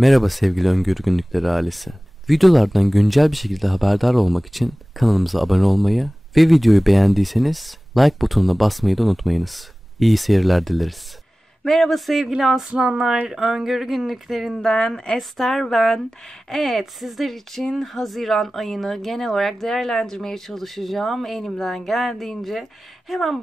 Merhaba sevgili Öngörü Günlükleri ailesi. Videolardan güncel bir şekilde haberdar olmak için kanalımıza abone olmayı ve videoyu beğendiyseniz like butonuna basmayı da unutmayınız. İyi seyirler dileriz. Merhaba sevgili aslanlar, öngörü günlüklerinden Ester ben. Evet, sizler için Haziran ayını genel olarak değerlendirmeye çalışacağım elimden geldiğince. Hemen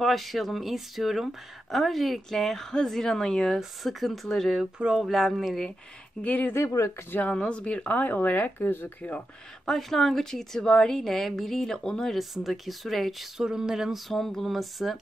başlayalım istiyorum. Öncelikle Haziran ayı sıkıntıları, problemleri geride bırakacağınız bir ay olarak gözüküyor. Başlangıç itibariyle biriyle onu arasındaki süreç, sorunların son bulması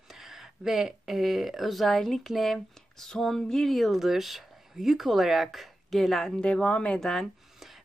ve e, özellikle son bir yıldır yük olarak gelen, devam eden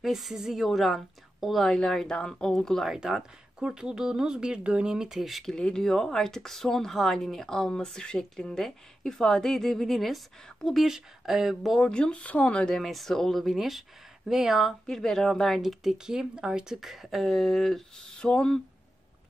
ve sizi yoran olaylardan, olgulardan kurtulduğunuz bir dönemi teşkil ediyor. Artık son halini alması şeklinde ifade edebiliriz. Bu bir e, borcun son ödemesi olabilir veya bir beraberlikteki artık e, son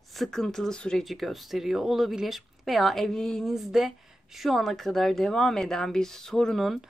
sıkıntılı süreci gösteriyor olabilir veya evliliğinizde şu ana kadar devam eden bir sorunun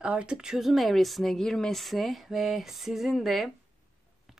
artık çözüm evresine girmesi ve sizin de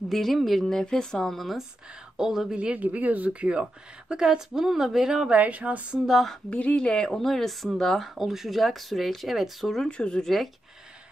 derin bir nefes almanız olabilir gibi gözüküyor. Fakat bununla beraber aslında biriyle onu arasında oluşacak süreç evet sorun çözecek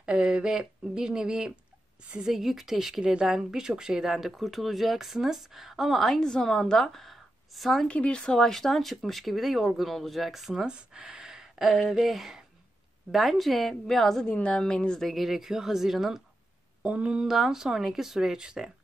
ee, ve bir nevi size yük teşkil eden birçok şeyden de kurtulacaksınız ama aynı zamanda sanki bir savaştan çıkmış gibi de yorgun olacaksınız. Ee, ve bence biraz da dinlenmeniz de gerekiyor Haziran'ın 10'undan sonraki süreçte.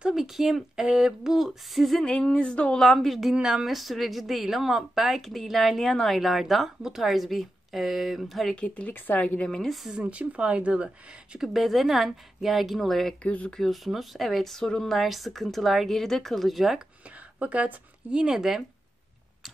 Tabii ki e, bu sizin elinizde olan bir dinlenme süreci değil ama belki de ilerleyen aylarda bu tarz bir e, hareketlilik sergilemeniz sizin için faydalı. Çünkü bedenen gergin olarak gözüküyorsunuz. Evet sorunlar, sıkıntılar geride kalacak. Fakat yine de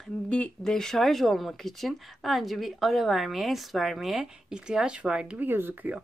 bir deşarj olmak için bence bir ara vermeye, es vermeye ihtiyaç var gibi gözüküyor.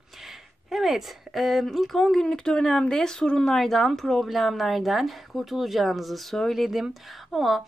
Evet, ilk 10 günlük dönemde sorunlardan, problemlerden kurtulacağınızı söyledim. Ama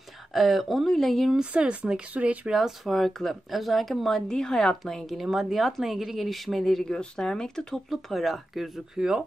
10 ile 20'si arasındaki süreç biraz farklı. Özellikle maddi hayatla ilgili, maddiyatla ilgili gelişmeleri göstermekte toplu para gözüküyor.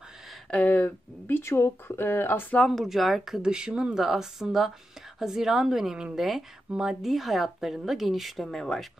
Birçok Aslan Burcu arkadaşımın da aslında Haziran döneminde maddi hayatlarında genişleme var.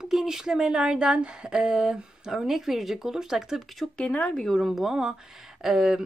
Bu genişlemelerden e, örnek verecek olursak tabii ki çok genel bir yorum bu ama e,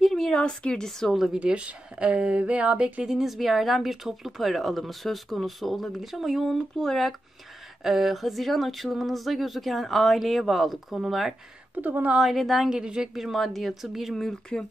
bir miras girdisi olabilir e, veya beklediğiniz bir yerden bir toplu para alımı söz konusu olabilir ama yoğunluklu olarak Haziran açılımınızda gözüken aileye bağlı konular. Bu da bana aileden gelecek bir maddiyatı, bir mülkü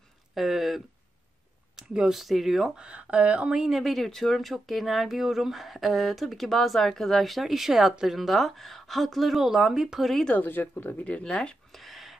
gösteriyor. Ee, ama yine belirtiyorum çok genel bir yorum. Ee, tabii ki bazı arkadaşlar iş hayatlarında hakları olan bir parayı da alacak olabilirler.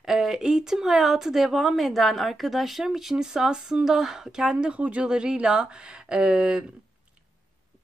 Ee, eğitim hayatı devam eden arkadaşlarım için ise aslında kendi hocalarıyla e,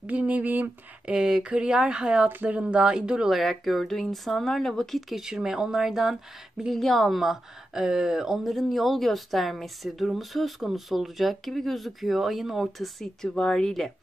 bir nevi e, kariyer hayatlarında idol olarak gördüğü insanlarla vakit geçirme, onlardan bilgi alma, e, onların yol göstermesi durumu söz konusu olacak gibi gözüküyor ayın ortası itibariyle.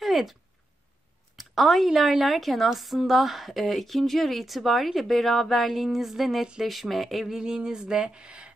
Evet, Ay ilerlerken aslında e, ikinci yarı itibariyle beraberliğinizde netleşme, evliliğinizde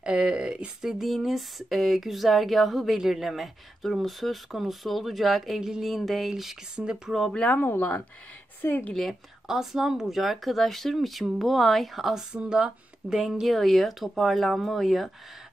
e, istediğiniz e, güzergahı belirleme durumu söz konusu olacak. Evliliğinde, ilişkisinde problem olan sevgili Aslan Burcu arkadaşlarım için bu ay aslında denge ayı, toparlanma ayı,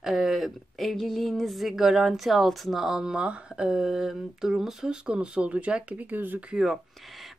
e, evliliğinizi garanti altına alma e, durumu söz konusu olacak gibi gözüküyor.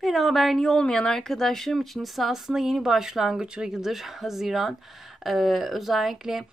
Beraberliği olmayan arkadaşlarım için ise aslında yeni başlangıç ayıdır Haziran. E, özellikle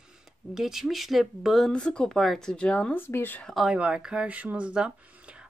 geçmişle bağınızı kopartacağınız bir ay var karşımızda.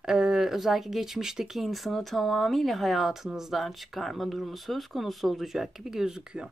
Ee, özellikle geçmişteki insanı tamamıyla hayatınızdan çıkarma durumu söz konusu olacak gibi gözüküyor.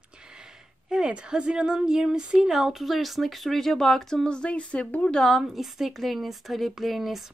Evet, Haziran'ın 20'si ile 30 arasındaki sürece baktığımızda ise burada istekleriniz, talepleriniz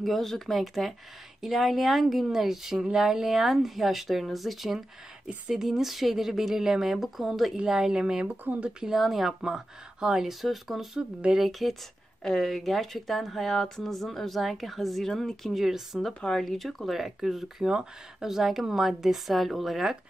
gözükmekte. İlerleyen günler için, ilerleyen yaşlarınız için istediğiniz şeyleri belirleme, bu konuda ilerleme, bu konuda plan yapma hali söz konusu bereket e, gerçekten hayatınızın özellikle Haziran'ın ikinci yarısında parlayacak olarak gözüküyor. Özellikle maddesel olarak.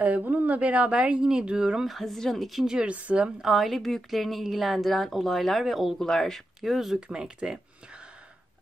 Ee, bununla beraber yine diyorum Haziran'ın ikinci yarısı aile büyüklerini ilgilendiren olaylar ve olgular gözükmekte.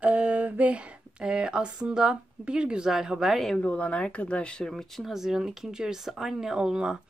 Ee, ve e, aslında bir güzel haber evli olan arkadaşlarım için Haziran'ın ikinci yarısı anne olma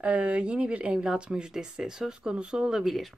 e, yeni bir evlat müjdesi söz konusu olabilir.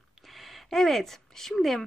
Evet, şimdi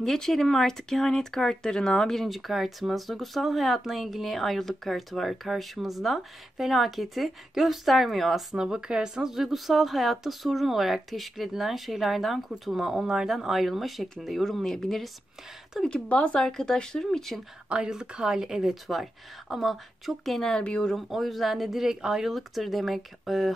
Geçelim artık kehanet kartlarına. Birinci kartımız duygusal hayatla ilgili ayrılık kartı var karşımızda. Felaketi göstermiyor aslında bakarsanız. Duygusal hayatta sorun olarak teşkil edilen şeylerden kurtulma, onlardan ayrılma şeklinde yorumlayabiliriz. Tabii ki bazı arkadaşlarım için ayrılık hali evet var. Ama çok genel bir yorum. O yüzden de direkt ayrılıktır demek e,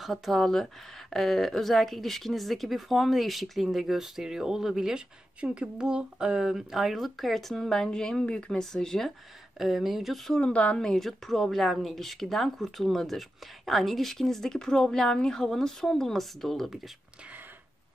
hatalı. E, özellikle ilişkinizdeki bir form değişikliğinde gösteriyor olabilir. Çünkü bu e, ayrılık kartının bence en büyük mesajı e, mevcut sorundan, mevcut problemli ilişkiden kurtulmadır. Yani ilişkinizdeki problemli havanın son bulması da olabilir.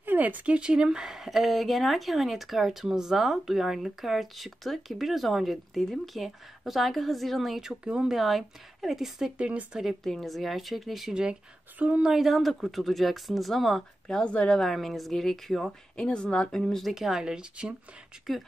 Evet geçelim. E, genel kehanet kartımıza duyarlılık kartı çıktı ki biraz önce dedim ki özellikle Haziran ayı çok yoğun bir ay. Evet istekleriniz talepleriniz gerçekleşecek. Sorunlardan da kurtulacaksınız ama biraz da ara vermeniz gerekiyor. En azından önümüzdeki aylar için. Çünkü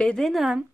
bedenen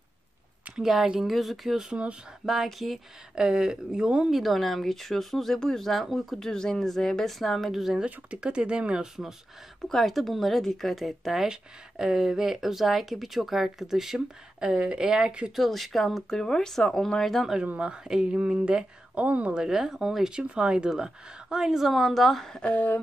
gergin gözüküyorsunuz. Belki e, yoğun bir dönem geçiriyorsunuz ve bu yüzden uyku düzeninize, beslenme düzeninize çok dikkat edemiyorsunuz. Bu kartta bunlara dikkat et der. E, ve özellikle birçok arkadaşım e, eğer kötü alışkanlıkları varsa onlardan arınma eğiliminde olmaları onlar için faydalı. Aynı zamanda... E,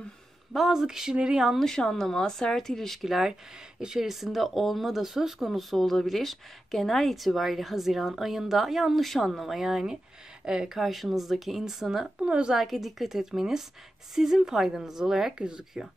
bazı kişileri yanlış anlama, sert ilişkiler içerisinde olma da söz konusu olabilir. Genel itibariyle Haziran ayında yanlış anlama yani e, karşınızdaki insanı buna özellikle dikkat etmeniz sizin faydanız olarak gözüküyor.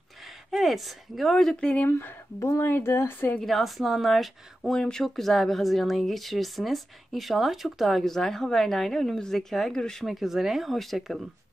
Evet gördüklerim bunlardı sevgili aslanlar. Umarım çok güzel bir Haziran ayı geçirirsiniz. İnşallah çok daha güzel haberlerle önümüzdeki ay görüşmek üzere. Hoşçakalın.